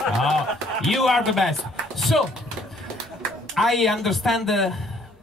Oh, you are the best. So, I understand uh,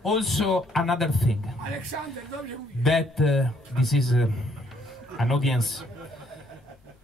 also another thing Alexander, dobrze mówię. that uh, this is uh, an audience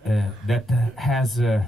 uh, that uh, has uh,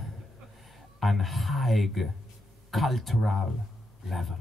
an high cultural level.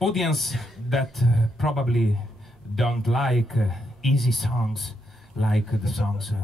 audience that uh, probably don't like uh, easy songs like the songs uh,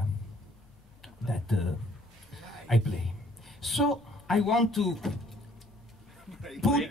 that uh, I play. So I want to put,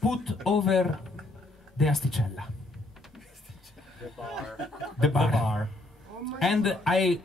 put over the asticella. The bar. And I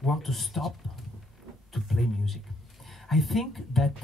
want to stop to play music. I think that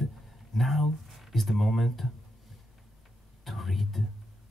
now is the moment to read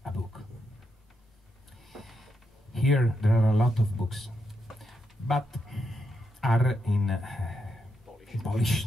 a book. Here there are a lot of books, but are in, uh, in Polish,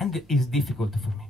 and it is difficult for me.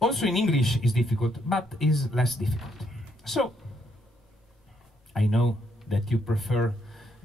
Also in English is difficult, but is less difficult. So I know that you prefer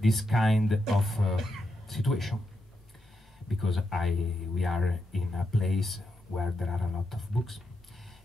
this kind of uh, situation because I we are in a place where there are a lot of books.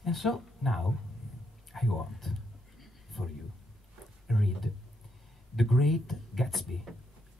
And so now I want for you read The Great Gatsby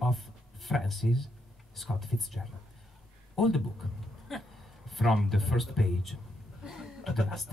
of Francis Scott Fitzgerald. All the book from the first page to the last.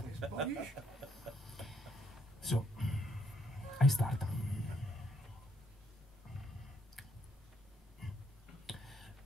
So I start.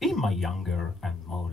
In my younger and more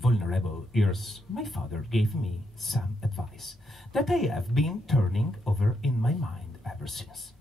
vulnerable years, my father gave me some advice that I have been turning over in my mind ever since.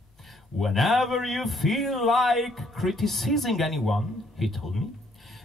Whenever you feel like criticizing anyone, he told me,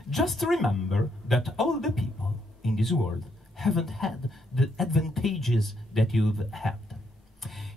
just remember that all the people in this world haven't had the advantages that you've had.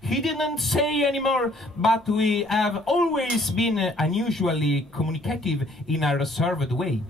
He didn't say anymore, but we have always been unusually communicative in a reserved way.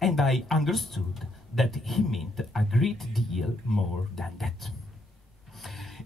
And I understood that he meant a great deal more than that.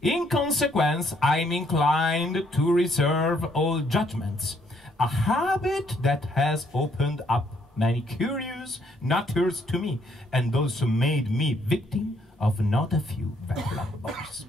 In consequence, I'm inclined to reserve all judgments, a habit that has opened up many curious natures to me and those who made me victim of not a few vagabonds.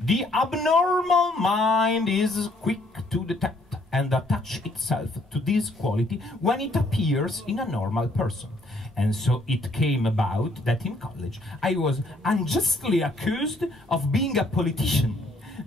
The abnormal mind is quick to detect and attach itself to this quality when it appears in a normal person. And so it came about that in college I was unjustly accused of being a politician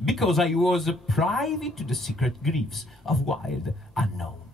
because I was privy to the secret griefs of wild, unknown.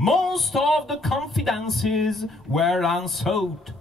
Most of the confidences were unsought.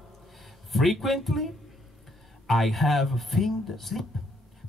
Frequently, I have feigned sleep,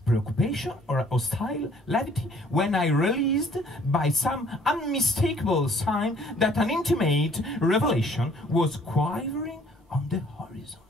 preoccupation, or hostile levity when I realized by some unmistakable sign that an intimate revelation was quivering on the horizon.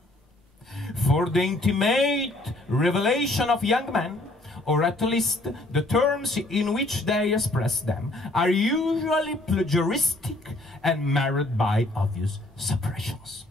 For the intimate revelation of young men, or at least the terms in which they express them, are usually plagiaristic and marred by obvious suppressions.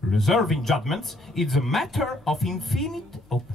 Reserving judgments is a matter of infinite hope.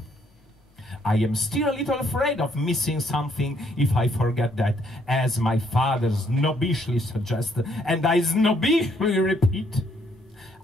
I am still a little afraid of missing something if I forget that, as my father snobbishly suggests, and I snobbishly repeat,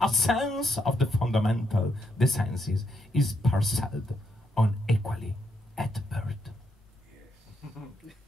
a sense of the fundamental, the senses, is parcelled unequally at birth.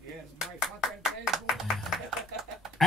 Yes, my father.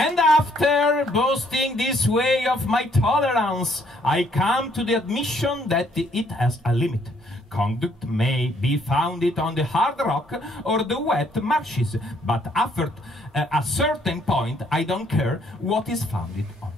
And after boasting this way of my tolerance, I come to the admission that it has a limit. Conduct may be founded on the hard rock or the wet marshes, but after uh, a certain point, I don't care what is founded on.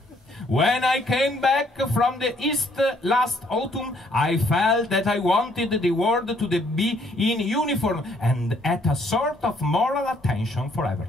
When I came back from the East last autumn, I felt that I wanted the world to be in uniform and at a sort of moral attention forever.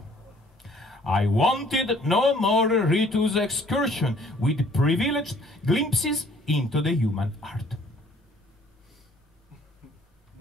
I wanted no more ritus excursion with privileged glimpses into the human heart.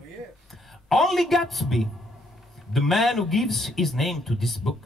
Yes. Only Gatsby, the man who gives his name to this book,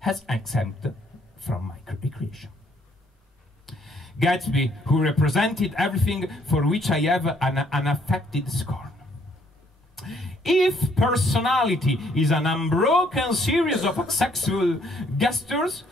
has exempted from my cre- creation. Gatsby, who represented everything for which I have an unaffected scorn. If personality is an unbroken series of sexual gestures,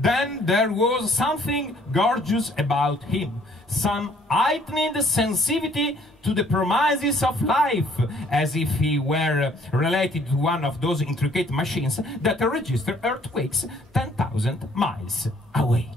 Then there was something gorgeous about him, some heightened sensitivity to the promises of life, as if he were related to one of those intricate machines that register earthquakes 10,000 miles away.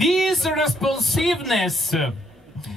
This responsiveness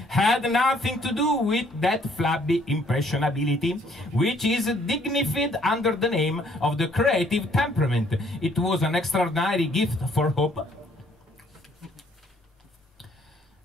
had nothing to do with that flabby impressionability, which is dignified under the name of the creative temperament. It was an extraordinary gift for hope.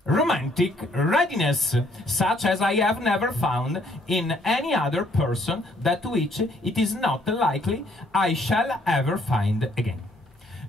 Romantic readiness, such as I have never found in any other person, that which it is not likely I shall ever find again.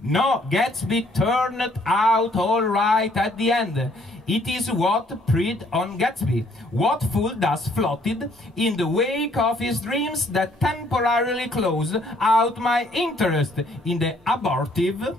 No, Gatsby turned out all right at the end. It is what preyed on Gatsby, what fool thus floated in the wake of his dreams that temporarily closed out my interest in the abortive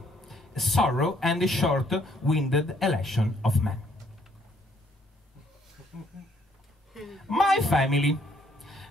sorrow and the short-winded election of man. My family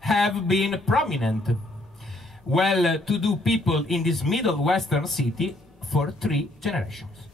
have been prominent, well-to-do people in this middle western city for three generations.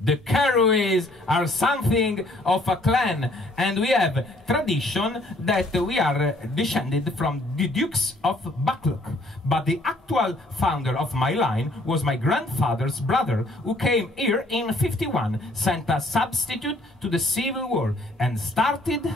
The Carraways are something of a clan, and we have tradition that we are descended from the Dukes of Buccleuch. But the actual founder of my line was my grandfather's brother, who came here in 51, sent a substitute to the Civil War, and started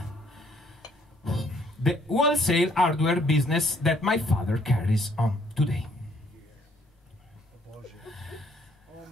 the wholesale hardware business that my father carries on today.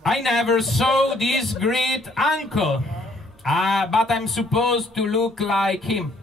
I never saw this great uncle, uh, but I'm supposed to look like him,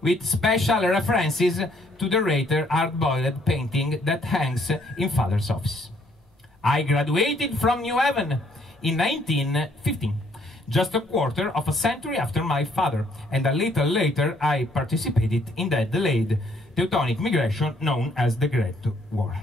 with special references to the Rater hard-boiled painting that hangs in father's office. I graduated from New Haven in 1915, just a quarter of a century after my father, and a little later I participated in the delayed Teutonic migration known as the Great War.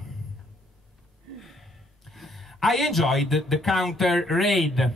I enjoyed the counter raid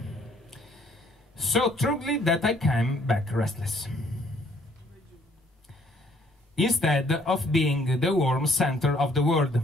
so truly that I came back restless. Instead of being the warm center of the world,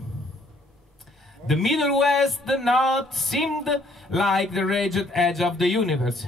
the Middle West, the North seemed like the ragged edge of the universe.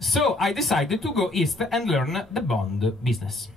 So I decided to go east and learn the bond business.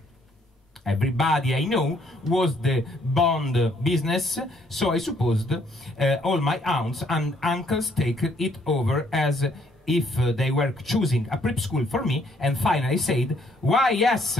Everybody I know was the bond business, so I supposed uh, all my aunts and uncles take it over as if uh, they were choosing a prep school for me, and finally said, Why, yes,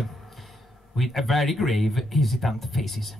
with a very grave, hesitant faces.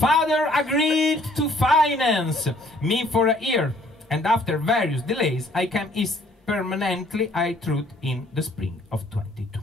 Father agreed to finance me for a year, and after various delays, I came east permanently, I truth, in the spring of 22.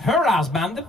Her husband,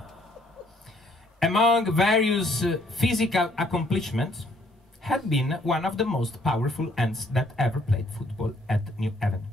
among various uh, physical accomplishments, had been one of the most powerful ants that ever played football at New Haven.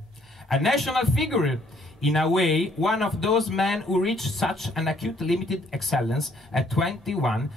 A national figure, in a way, one of those men who reached such an acute limited excellence at 21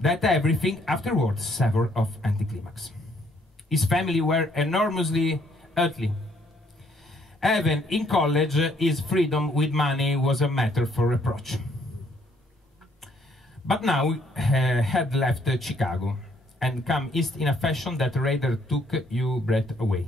that everything afterwards savored of anticlimax. His family were enormously earthly. Even in college, his freedom with money was a matter for reproach. But now uh, had left uh, Chicago and come east in a fashion that rather took you breath away.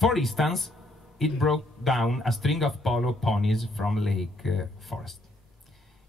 For instance, it broke down a string of polo ponies from Lake uh, Forest.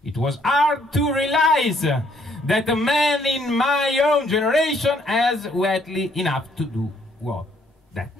It was hard to realize that a man in my own generation has wetly enough to do what that.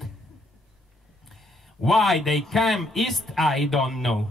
Why they came east, I don't know.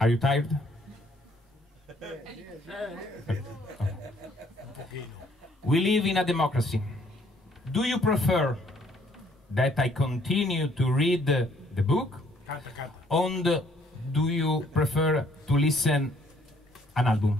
Are you tired? We live in a democracy. Do you prefer that I continue to read the, the book? And do you prefer to listen an album?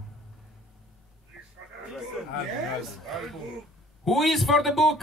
Yes. Who is for the book?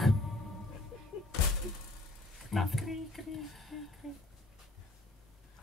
Nothing.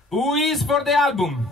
Who is for the album?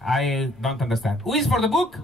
I don't understand. Who is for the book?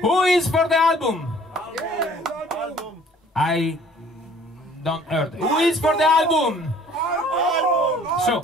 Who is for the album? I I don't heard. Who is for the album? So,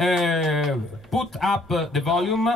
uh, put up uh, the volume.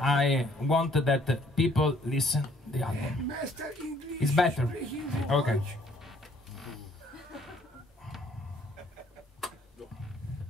I want that people listen the album. It's better. Okay. Deutsch.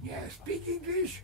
Yeah, speak English.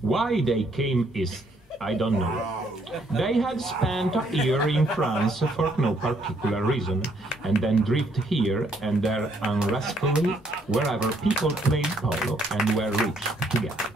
Why they came is I don't know. They had spent a year in France for no particular reason, and then drift here and there unrestfully wherever people played polo and were rich together.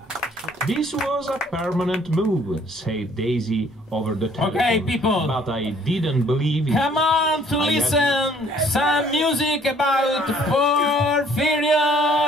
This was a permanent move, said Daisy over the telephone. Okay, people. But I didn't believe it. Come on to I listen some music about Porfirio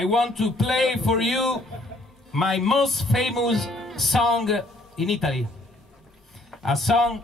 I want to play for you my most famous song in Italy. A song